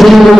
Señor,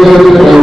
Gracias.